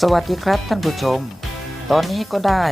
สวัสดีครับท่านผู้ชม ตอนนี้ก็ได้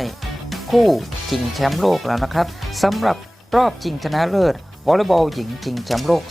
คู่ชิงแชมป์โลกแล้วนะครับสำหรับรอบชิงชนะเลิศวอลเลย์บอลหญิงชิงแชมป์โลก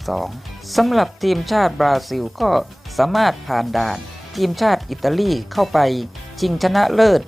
2022 สำหรับทีมชาติบราซิลก็สามารถผ่านด่าน ทีมชาติอิตาลีเข้าไปชิงชนะเลิศ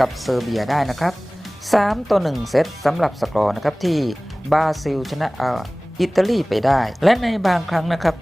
กับเซอร์เบียได้นะครับ 3 ต่อ 1 เซตสำหรับสกอร์นะครับที่ บราซิลชนะอ,อิตาลีไปได้ และในบางครั้งนะครับ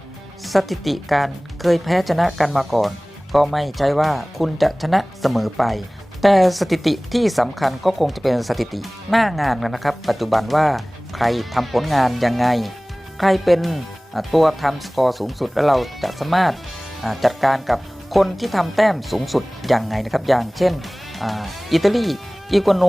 สถิติการเคยแพ้ชนะกันมาก่อน ก็ไม่ใช่ว่าคุณจะชนะเสมอไป แต่สถิติที่สำคัญก็คงจะเป็นสถิติหน้างานนะครับ ปัจจุบันว่าใครทำผลงานยังไง ใครเป็นตัวทำสกอร์สูงสุดแล้วเราจะสามารถจัดการกับคนที่ทำแต้มสูงสุดยังไงนะครับ อย่างเช่นอ,อิตาลีอีกัวโน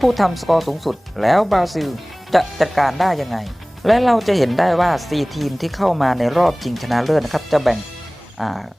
ผู้ทำสกอร์สูงสุดแล้วบราซิล จะจัดการได้ยังไง และเราจะเห็นได้ว่า 4 ทีมที่เข้ามาในรอบชิงชนะเลิศนะครับ จะแบ่ง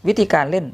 วิธีการเล่น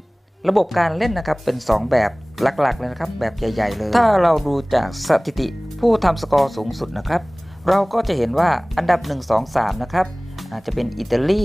ระบบการเล่นนะครับเป็น 2 แบบหลักๆเลยนะครับ แบบใหญ่ๆเลย ถ้าเราดูจากสถิติผู้ทำสกอร์สูงสุดนะครับ เราก็จะเห็นว่าอันดับ 1 2 3 นะครับ อาจจะเป็นอิตาลี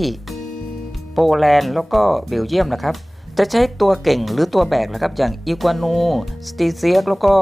โปแลนด์แล้วก็เบลเยียมนะครับจะใช้ตัวเก่งหรือตัวแบกนะครับ อย่างอีกัวนู สตีเซียกแล้วก็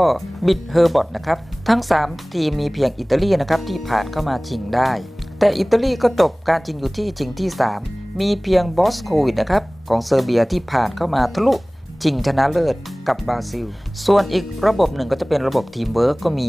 บิดเฮอร์บอตนะครับ ทั้ง 3 ทีมมีเพียงอิตาลีนะครับที่ผ่านเข้ามาชิงได้ แต่อิตาลีก็จบการชิงอยู่ที่ชิงที่ 3 มีเพียงบอสโควิดนะครับของเซอร์เบียที่ผ่านเข้ามาทะลุชิงชนะเลิศกับบราซิล ส่วนอีกระบบหนึ่งก็จะเป็นระบบทีมเวิร์กก็มี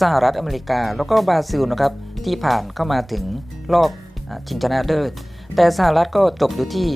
สหรัฐอเมริกา แล้วก็บราซิลนะครับที่ผ่านเข้ามาถึงรอบชิงชนะเลิศ แต่สหรัฐก็จบอยู่ที่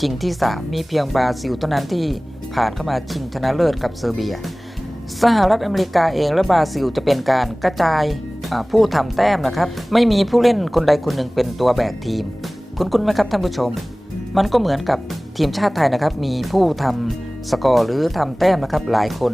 ชิงที่ 3 มีเพียงบราซิลเท่านั้นที่ผ่านเข้ามาชิงชนะเลิศกับเซอร์เบีย สหรัฐอเมริกาเองและบราซิลจะเป็นการกระจายผู้ทำแต้มนะครับ ไม่มีผู้เล่นคนใดคนหนึ่งเป็นตัวแบกทีม คุณคุณไหมครับท่านผู้ชม มันก็เหมือนกับทีมชาติไทยนะครับ มีผู้ทำสกอร์หรือทำแต้มนะครับหลายคน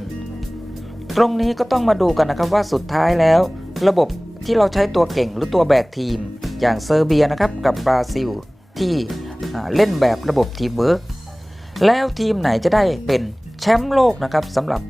ตรงนี้ก็ต้องมาดูกันนะครับว่าสุดท้ายแล้ว ระบบที่เราใช้ตัวเก่งหรือตัวแบกทีม อย่างเซอร์เบียนะครับกับบราซิลที่เล่นแบบระบบทีมเวิร์กแล้วทีมไหนจะได้เป็น ชมป์โลกนะครับสำหรับ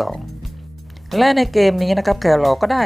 2022 และในเกมนี้นะครับแคโรก็ได้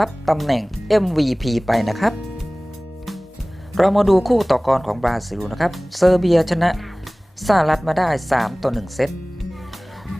รับตำแหน่ง MVP ไปนะครับ เรามาดูคู่ต่อกรของบราซิลนะครับเซอร์เบียชนะสหรัฐมาได้ 3 ต่อ 1 เซต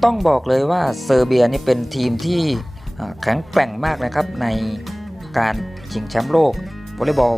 ต้องบอกเลยว่าเซอร์เบียนี่เป็นทีมที่แข็งแกร่งมากนะครับในการชิงแชมป์โลกวอลเลย์บอล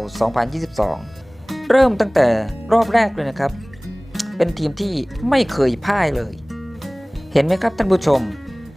2022 เริ่มตั้งแต่รอบแรกเลยนะครับ เป็นทีมที่ไม่เคยพ่ายเลย เห็นไหมครับท่านผู้ชม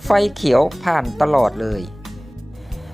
ไฟเขียวผ่านตลอดเลย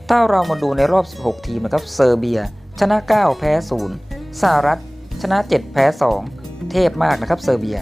ถ้าเรามาดูในรอบ 16 ทีมนะครับเซอร์เบีย ชนะ 9 แพ้ 0สหรัฐ ชนะ 7 แพ้ 2 เทพมากนะครับเซอร์เบีย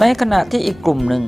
ในขณะที่อีกกลุ่มหนึ่ง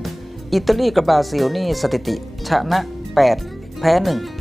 อิตาลีกับบราซิลนี่สถิติ ชนะ 8 แพ้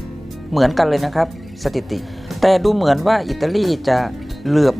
1 เหมือนกันเลยนะครับสถิติ แต่ดูเหมือนว่าอิตาลีจะเหลื่อม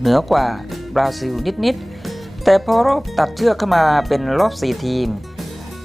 เหนือกว่าบราซิลนิดๆแต่พอรอบตัดเชือกเข้ามาเป็นรอบ 4 ทีม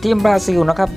ทีมบราซิลนะครับ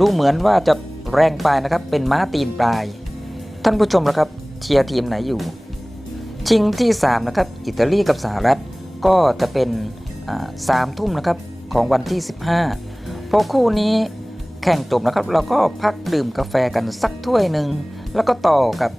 ดูเหมือนว่าจะแรงปลายนะครับ เป็นม้าตีนปลาย ท่านผู้ชมนะครับเชียร์ทีมไหนอยู่ ชิงที่ 3 นะครับ อิตาลีกับสหรัฐก็จะเป็นสามทุ่มนะครับของวันที่ 15 พอคู่นี้แข่งจบนะครับ เราก็พักดื่มกาแฟกันสักถ้วยหนึ่ง แล้วก็ต่อกับ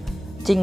จริง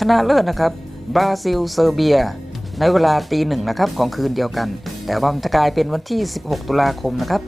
ชนะเลิศนะครับบราซิลเซอร์เบีย ในเวลาตีหนึ่งนะครับของคืนเดียวกัน แต่ว่ามันจะกลายเป็นวันที่ 16 ตุลาคมนะครับ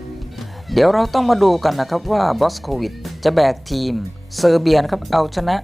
เดี๋ยวเราต้องมาดูกันนะครับว่าบอสโควิดจะแบกทีมเซอร์เบียนะครับเอาชนะ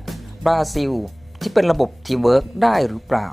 บราซิล ที่เป็นระบบทีมเวิร์กได้หรือเปล่า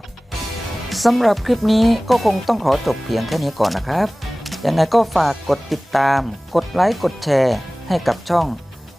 สำหรับคลิปนี้ก็คงต้องขอจบเพียงแค่นี้ก่อนนะครับ ยังไงก็ฝากกดติดตาม กดไลค์ กดแชร์ ให้กับช่อง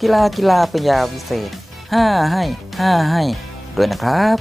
กีฬากีฬาเปัญญาวิเศษ 5 ให้ 5 ให้ ด้วยนะครับ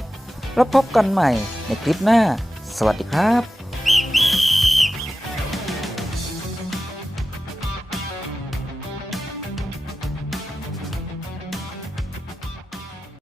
แล้วพบกันใหม่ในคลิปหน้า สวัสดีครับ